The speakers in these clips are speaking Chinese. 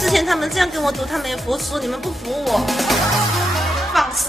之前他们这样跟我赌，他们服输，你们不服我，放肆！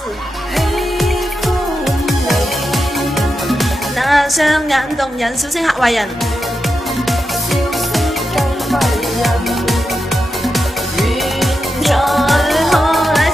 吓坏人。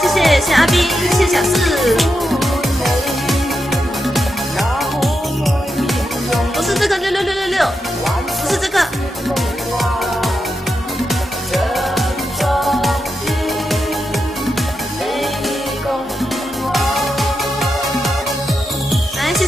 谢谢阿斌，谢谢小四。不是这个六六六六六，不是这个。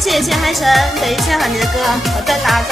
谢谢海神，等一下哈，你的歌我再拿着。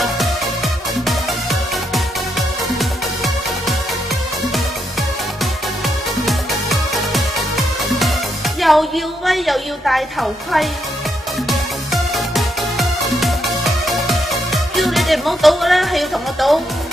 又要威又要戴头盔，叫你哋唔好赌啦，系要同我赌。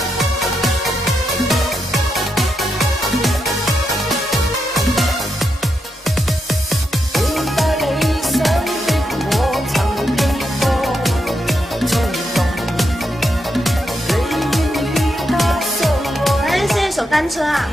单车啊！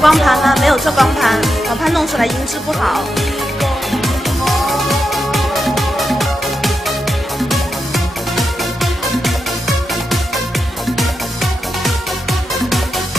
光盘呢？没有做光盘，我怕弄出来音质不好。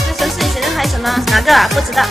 那城是里前还是什么？哪个？啊？不知道。